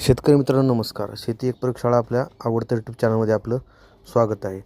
शेतकरी मित्रांनो नमस्कार. शेती एक प्रयोगशाळा आपल्या आवडत्या यूट्यूब चॅनलमध्ये आपलं स्वागत आहे.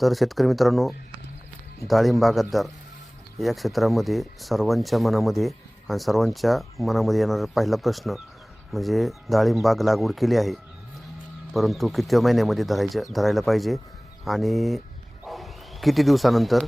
तर शेतकरी मित्रांनो डाळिंब बागायतदार या क्षेत्रामध्ये सर्वांच्या मनामध्ये आणि सर्वांच्या मनामध्ये येणारा पहिला प्रश्न म्हणजे डाळिंब बाग लागवड केली आहे. परंतु किती महिन्यामध्ये धरायच्या धरायला पाहिजे आणि किती दिवसानंतर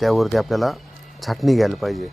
त्यावरती आपल्याला छाटणी घ्यायला पाहिजे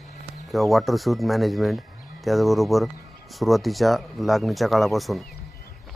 किंवा वॉटर शूट मॅनेजमेंट त्याचबरोबर सुरुवातीच्या लागणीच्या काळापासून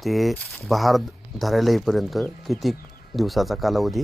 ते बहार धरायला येईपर्यंत किती दिवसाचा कालावधी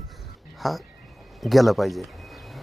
हा गेला पाहिजे?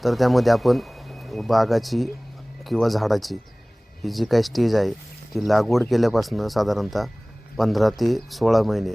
तर त्यामध्ये आपण बागाची किंवा झाडाची ही जी काही स्टेज आहे ती लागवड केल्यापासून साधारणतः पंधरा ते सोळा महिने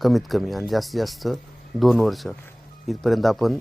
कमीत कमी आणि जास्तीत जास्त दोन वर्ष इथपर्यंत आपण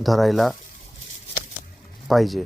धरायला पाहिजे.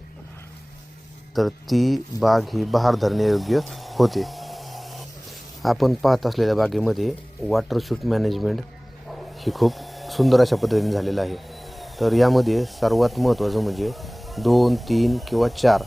तर ती बाग ही बहार धरण्यायोग्य होते. आपण पाहत असलेल्या बागेमध्ये वॉटर शूट मॅनेजमेंट ही खूप सुंदर अशा पद्धतीने झालेलं आहे. तर यामध्ये सर्वात महत्त्वाचं म्हणजे दोन तीन किंवा चार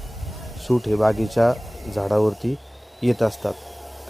शूट हे बागेच्या झाडावरती येत असतात.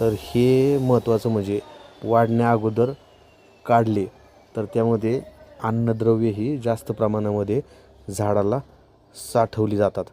तर हे महत्त्वाचं म्हणजे वाढण्या अगोदर काढले तर त्यामध्ये अन्नद्रव्य ही जास्त प्रमाणामध्ये झाडाला साठवली जातात.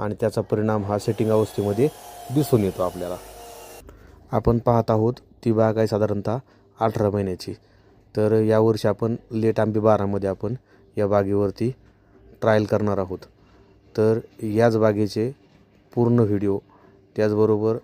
आणि त्याचा परिणाम हा सेटिंग अवस्थेमध्ये दिसून येतो आपल्याला. आपण पाहत आहोत ती बाग आहे साधारणतः अठरा महिन्याची. तर यावर्षी आपण लेट आंबे बारामध्ये आपण या बागेवरती ट्रायल करणार आहोत. तर याच बागेचे पूर्ण व्हिडिओ त्याचबरोबर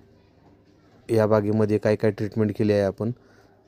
या बागेमध्ये काय काय ट्रीटमेंट केली आहे आपण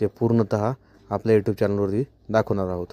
ते पूर्णतः आपल्या यूट्यूब चॅनलवरती दाखवणार आहोत.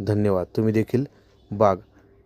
धन्यवाद. तुम्ही देखील बाग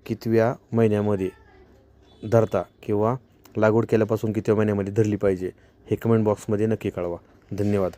कितव्या महिन्यामध्ये धरता किंवा लागवड केल्यापासून किती महिन्यामध्ये धरली पाहिजे हे कमेंट बॉक्समध्ये नक्की कळवा. धन्यवाद.